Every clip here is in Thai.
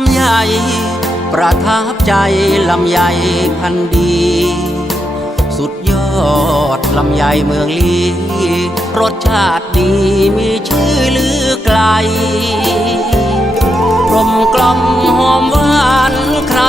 ำใหญ่ประทับใจลำใหญ่พันดี สุดยอดลำไยเมืองลีรสชาติดีมีชื่อลือไกลกลมกล่อมหอมหวานใคร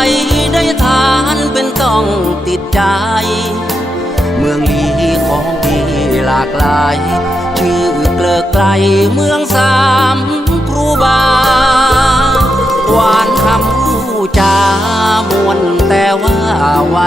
ได้ทานเป็นต้องติดใจ เมืองลีของดีหลากหลาย ชื่อเกลือไกลเมืองสามครูบา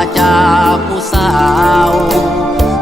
าวาจาผู้สาว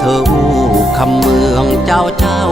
เธออู้คำเมืองเจ้าเจ้า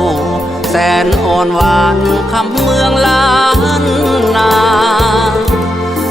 แสนอ่อนหวานคำเมืองล้านนา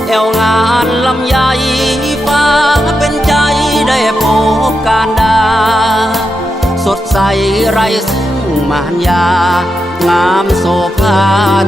แอวงานลำใหญ่ฟ้าเป็นใจได้พบการดา สดใสไรซึ่งมารยางามโสภา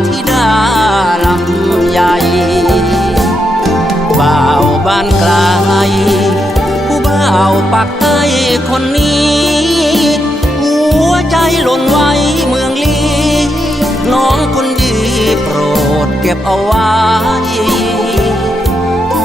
ธิดา ปักใต้คนนี้ หัวใจหล่นไว้เมืองลี น้องคนดีโปรดเก็บเอาไว้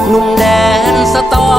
หนุ่มแดนสตอ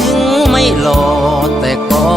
ถึงไม่หล่อแต่ก็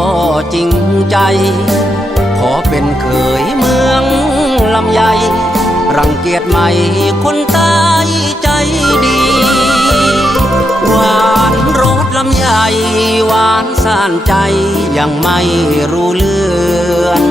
จริงใจ ขอเป็นเคยเมืองลำใหญ่รังเกียจไหมคนใต้ใจดี ใหญ่หวานซ่านใจยังไม่รู้เลือน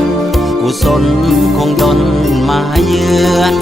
กุศลคงดนมาเยือน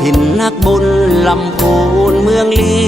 ถิ่นนักบุญลำพูนเมืองลี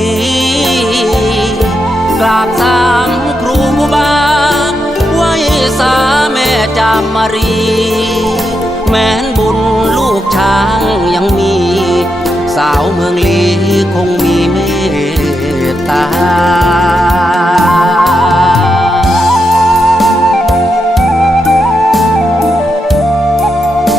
กราบสามครูบาไว้สาแม่จามมารี แม้นบุญลูกช้างยังมี สาวเมืองลีคงมีเมตตา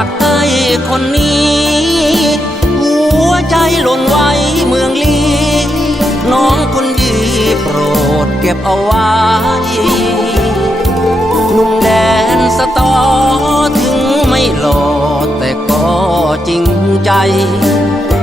ากใต้คนนี้ หัวใจหล่นไว้เมืองลี น้องคนดีโปรดเก็บเอาไว้ หนุ่มแดนสตอถึงไม่หล่อแต่ก็จริงใจ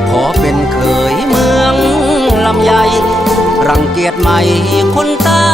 ขอเป็นเคยเมืองลำใหญ่ รังเกียจไหมคนต้ใ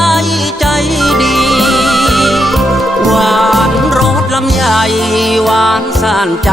านใจ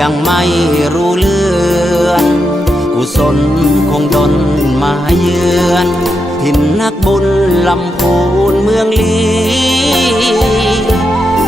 ยังไม่รู้เลือนกุศลคงดนมาเยือนถิ่นนักบุญลำพูนเมืองลี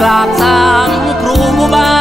กราบสามครูบา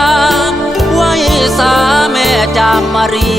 ไว้สาแม่จามมารี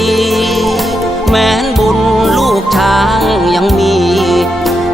แม้นบุญลูกช้างยังมี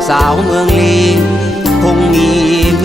สาวเมืองลีคงมีเม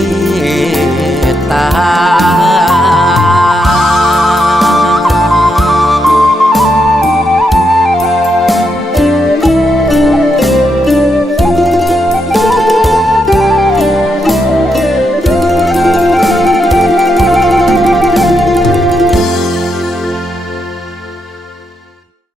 ตตา